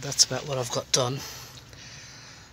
that's about what I've got done.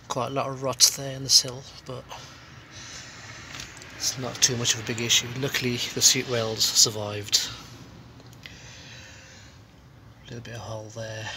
Quite a lot of rot there in the sill, but it's not too much of a big issue. Luckily the seat rails survived. A little bit of hole there.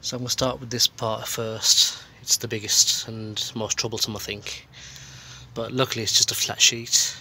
So I'm going to start with this part first. It's the biggest and most troublesome I think. But luckily it's just a flat sheet.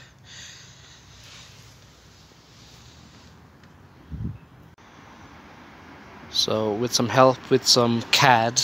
So with some help with some CAD,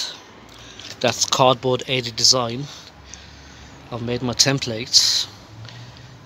that's cardboard aided design, I've made my template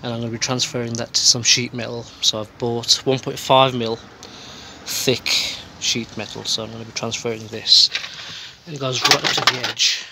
and I'm going to be transferring that to some sheet metal. So I've bought 1.5 mil thick sheet metal, so I'm going to be transferring this. And it goes right up to the edge.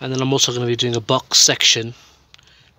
And then I'm also going to be doing a box section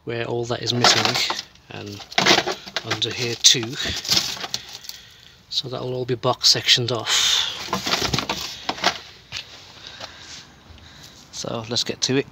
where all that is missing and under here too. So that will all be box sectioned off. So let's get to it.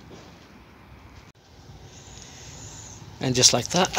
And just like that,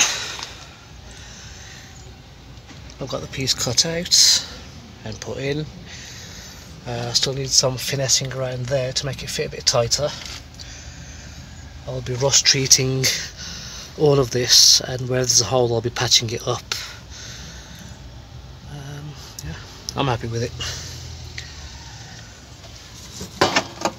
I've got the piece cut out and put in. Uh, still need some finessing around there to make it fit a bit tighter. I'll be rust treating all of this and where there's a hole I'll be patching it up. Um, yeah, I'm happy with it.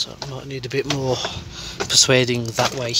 So I might need a bit more persuading that way.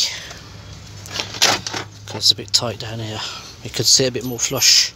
Because it's a bit tight down here. It could sit a bit more flush.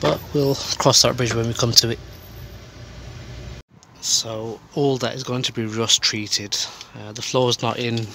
But we'll cross that bridge when we come to it. So all that is going to be rust treated. Uh, the floor is not in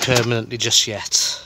permanently just yet.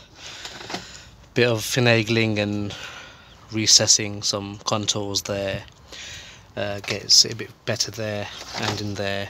Bit of finagling and recessing some contours there. Uh, gets a bit better there and in there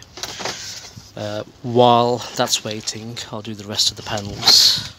uh, while that's waiting, I'll do the rest of the panels.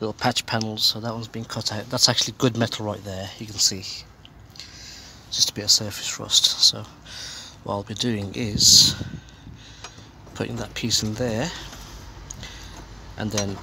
Little patch panels, so that one's been cut out. That's actually good metal right there, you can see. Just a bit of surface rust. So what I'll be doing is putting that piece in there and then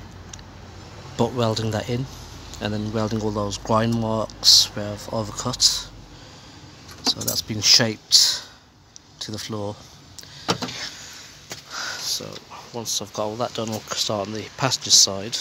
butt welding that in and then welding all those grind marks where I've overcut. So that's been shaped to the floor so once I've got all that done I'll start on the passenger side.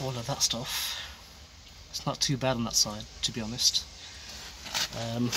All of that stuff. It's not too bad on that side to be honest. Um,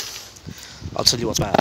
I'll tell you what's bad.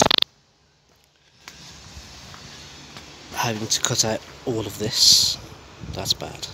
Having to cut out all of this that's bad.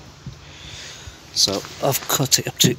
So I've cut it up to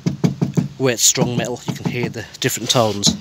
where it's strong metal. You can hear the different tones.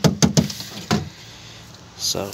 So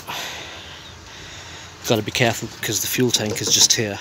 got to be careful because the fuel tank is just here.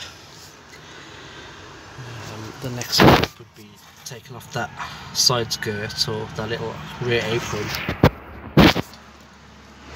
Um, the next step would be taking off that side skirt or that little rear apron.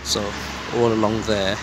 So all along there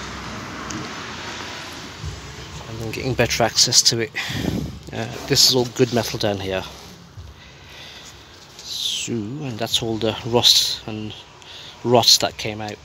and then getting better access to it. Uh, this is all good metal down here. So, and that's all the rust and rot that came out.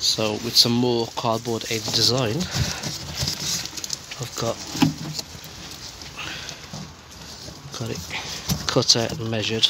So with some more cardboard aided design, I've got got it cut out and measured.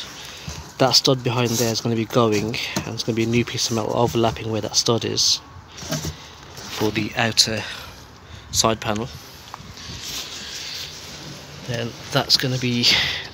That stud behind there is going to be going, and it's going to be a new piece of metal overlapping where that stud is for the outer side panel. Then that's going to be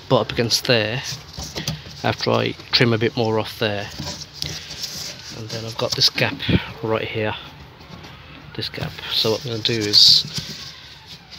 butt up against there after I trim a bit more off there and then I've got this gap right here. This gap. So what I'm going to do is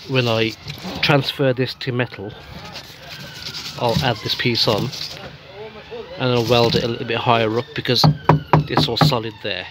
when I transfer this to metal? I'll add this piece on and I'll weld it a little bit higher up because it's all solid there.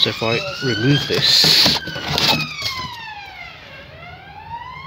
So if I remove this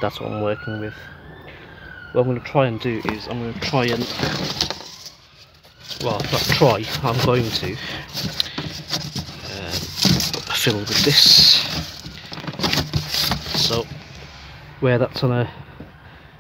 that's what I'm working with. What I'm going to try and do is I'm going to try and well not try, I'm going to. Um, fill with this. So where that's on a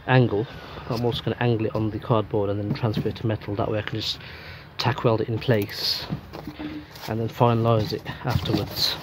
angle. I'm also going to angle it on the cardboard and then transfer it to metal. That way I can just tack weld it in place and then finalise it afterwards.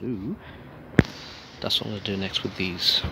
So that's what I'm going to do next with these.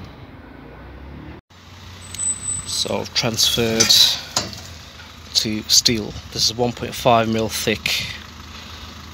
So I've transferred to steel. This is 1.5 mil thick,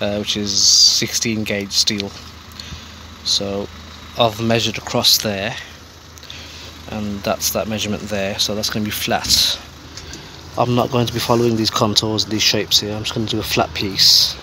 uh, which is 16 gauge steel. So I've measured across there, and that's that measurement there. So that's going to be flat. I'm not going to be following these contours, these shapes here. I'm just going to do a flat piece.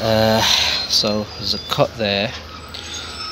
Uh, so there's a cut there.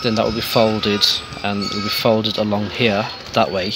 Then that will be folded, and it will be folded along here that way,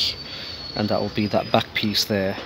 and that will be that back piece there.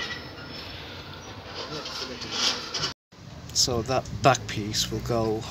So that back piece will go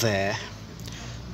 there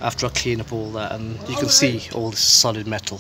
after I clean up all that and you can see all this solid metal.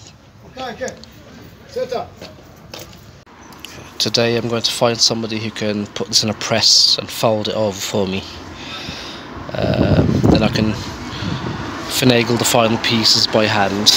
Today I'm going to find somebody who can put this in a press and fold it over for me. Um, then I can finagle the final pieces by hand.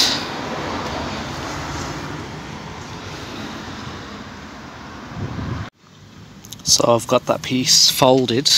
I've got that piece folded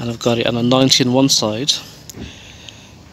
and I've got it on a 90 on one side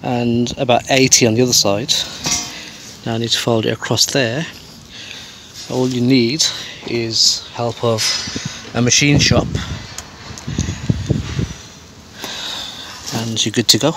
and about 80 on the other side. Now I need to fold it across there. All you need is help of a machine shop and you're good to go.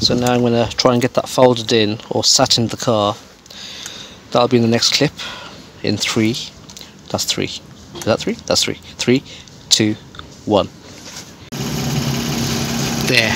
So now I'm going to try and get that folded in or sat in the car. That'll be in the next clip in three. That's three. Is that three? That's three. Three, two, one. There.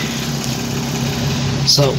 So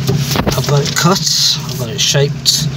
I've got it cut, I've got it shaped.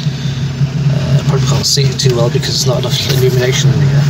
Uh, probably can't see it too well because there's not enough illumination in here.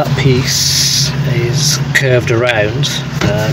That piece is curved around. Um,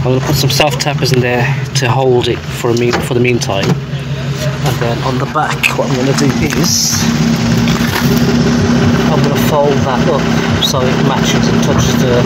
I'm going to put some self tappers in there to hold it for for the meantime. And then on the back, what I'm going to do is I'm going to fold that up so it matches and touches the,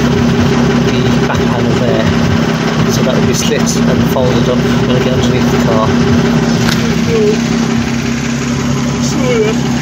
the back panel there. So that will be slit and folded up. I'm going to get underneath the car. Sorry.